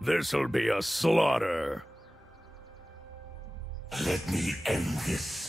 This'll be a slaughter. Let me end this.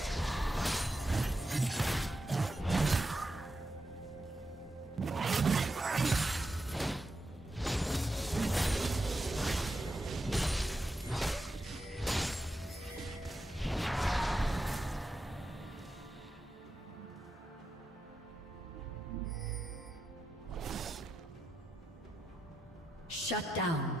Shut down.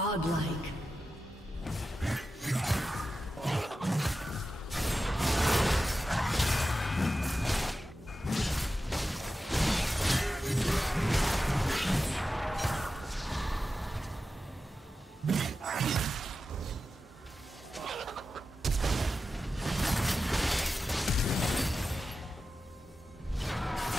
Godlike.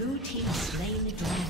Blue team slain the dragon.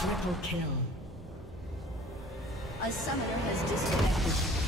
Triple kill. A summoner has disconnected.